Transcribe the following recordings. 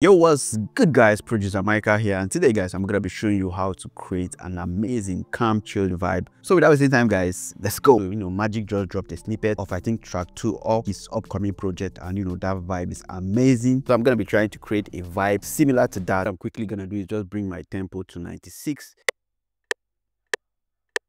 Yo, what's good guys? Producer Mykah here and today guys, I'm gonna be showing you how to create an amazing calm chill vibe. So without wasting time guys, let's go. You know, Magic just dropped a snippet of I think track 2 of his upcoming project and you know that vibe is amazing. So I'm gonna be trying to create a vibe similar to that. I'm quickly gonna do is just bring my tempo to 96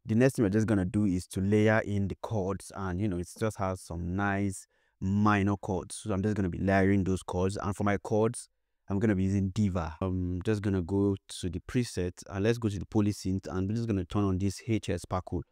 the next thing we're just gonna do is to layer in the chords and you know it just has some nice minor chords so i'm just gonna be layering those chords and for my chords I'm gonna be using Diva. I'm just gonna go to the preset and let's go to the polysynth and we're just gonna turn on this HS Sparkle.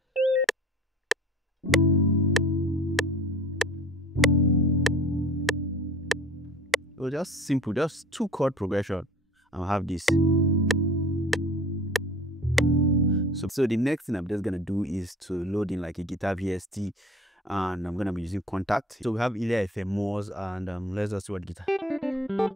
It was just simple, just two chord progression. I'll have this. So, so the next thing I'm just gonna do is to load in like a guitar VST and I'm gonna be using Kontakt. So we have Ilya FM and um, let's just see what guitar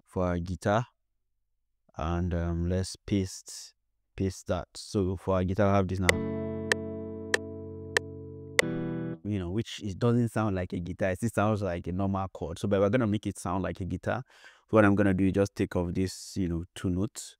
for our guitar. And um, let's paste paste that. So for our guitar I have this now. You know which it doesn't sound like a guitar. It sounds like a normal chord. So but we're gonna make it sound like a guitar. So what i'm gonna do is just take off this you know two notes.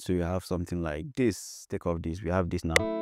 So you have something like this. Take off this. We have this now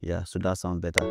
yeah so that sounds better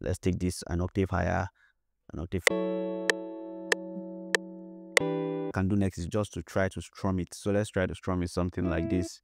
let's take this an octave higher an octave can do next is just to try to strum it. So let's try to strum it something like this.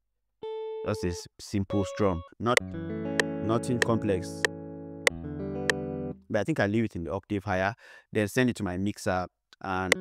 Just a simple strum, not nothing complex. But I think I leave it in the octave higher, then send it to my mixer, and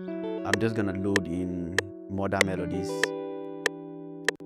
I'm just gonna load in modern melodies.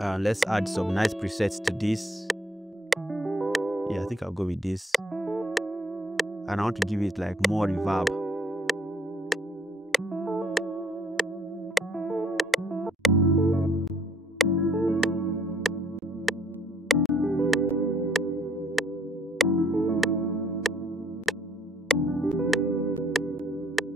And let's add some nice presets to this. Yeah, I think I'll go with this. And I want to give it like more reverb.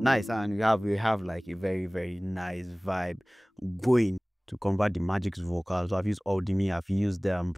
nice and we have we have like a very very nice vibe going to convert the magic's vocals so i've used Audimee i've used um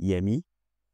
yemi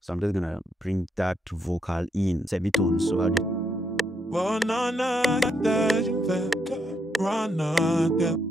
so i'm just gonna bring that vocal in. Semitones so how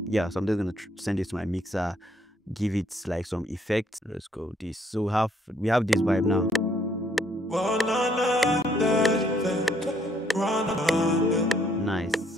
yeah so i'm just gonna send this to my mixer give it like some effects let's go this. So have we have this vibe now.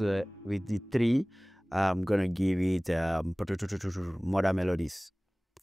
Uh, with the three, I'm gonna give it um, modern melodies.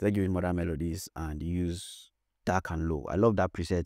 Give it modern melodies and use dark and low. I love that preset.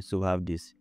So we have this.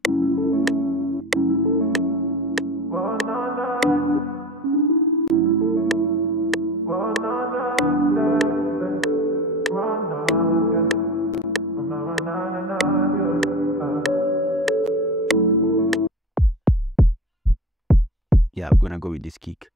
Yeah i'm gonna go with this kick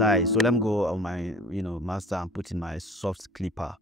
so let me go on my you know master and put in my soft clipper.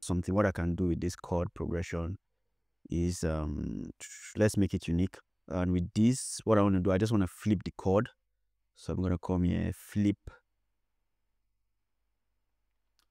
Something what i can do with this chord progression is um let's make it unique. And with this what i want to do i just want to flip the chord. So i'm going to come here flip.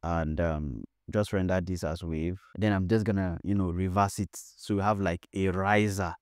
And um just render this as wave. Then i'm just gonna you know reverse it. So we have like a riser.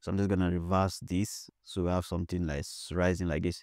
So i'm just gonna reverse this. So we have something like rising like this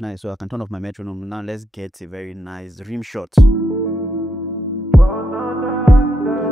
nice so i can turn off my metronome now let's get a very nice rim shot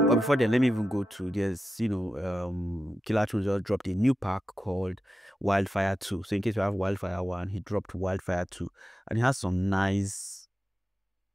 but before then let me even go to there's you know um Killatron just dropped a new pack called wildfire 2 so in case you have wildfire 1 he dropped wildfire 2 and he has some nice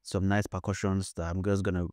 some nice percussions that i'm just gonna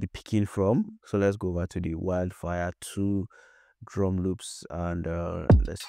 be picking from. So let's go over to the Wildfire 2 drum loops and uh, let's.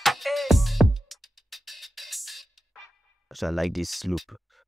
So I like this loop.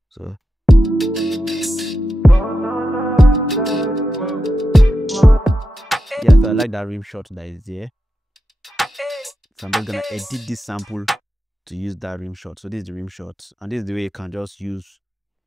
So. Yeah, so I like that rim shot that is there. So I'm just gonna edit this sample to use that rim shot. So this is the rim shot, and this is the way you can just use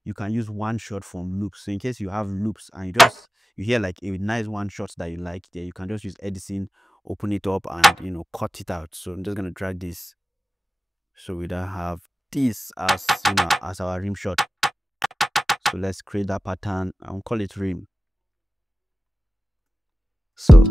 you can use one shot from loops. So in case you have loops and you just you hear like a nice one shot that you like there, you can just use editing, open it up and you know cut it out. So I'm just gonna drag this so we don't have this as you know as our rim shot. So let's create that pattern and call it rim. So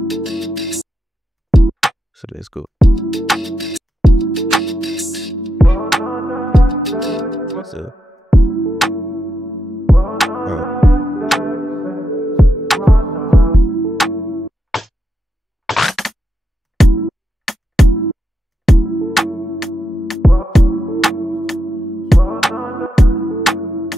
so let's go. So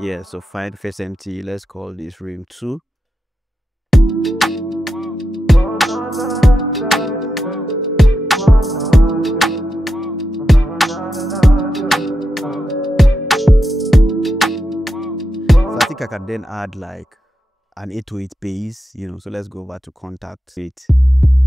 yeah so find face empty let's call this room 2 so i think i can then add like an 808 bass you know so let's go over to Kontakt it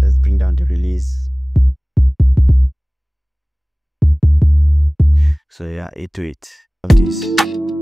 let's bring down the release. So yeah 808 of this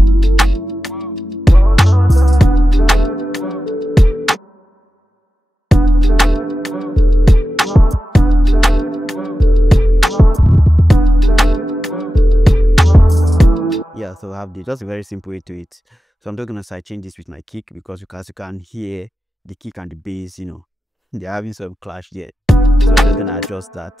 have just a very simple way to it so i'm just gonna sidechain this with my kick because as you can hear the kick and the bass, you know, they're having some clash there. So I'm just gonna adjust that.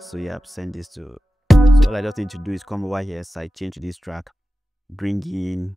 So yeah, send this to. So all I just need to do is come over here, sidechain this track, bring in.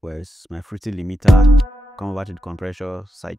Where's my fruity limiter? Come over to the compressor, side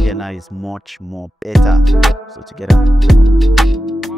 hear now is much more better. So together.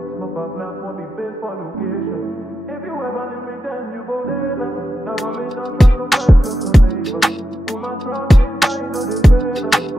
this is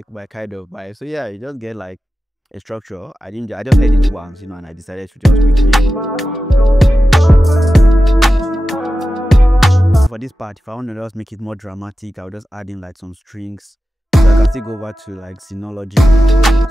like my kind of vibe. So yeah, you just get like a structure. I didn't. I just heard it once, you know, and I decided to just quickly. For this part, if I want to just make it more dramatic, I'll just add in like some strings. So I can still go over to like Zenology.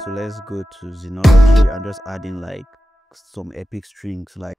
So let's go to Zenology and just add in like some epic strings like.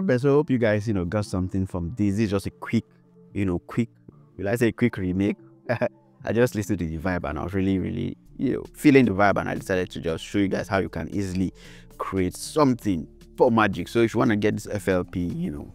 But so I hope you guys, you know, got something from this. This is just a quick, you know, quick, will I say quick remake? I just listened to the vibe and I was really, really, you know, feeling the vibe and I decided to just show you guys how you can easily create something for magic. So if you want to get this FLP, you know,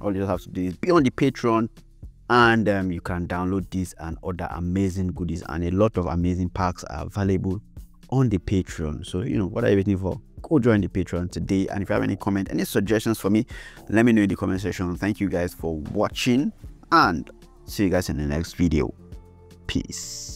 all you have to do is be on the Patreon and um, you can download this and other amazing goodies and a lot of amazing packs are available on the Patreon. So, you know, what are you waiting for? Go join the Patreon today. And if you have any comment, any suggestions for me, let me know in the comment section. Thank you guys for watching and see you guys in the next video. Peace.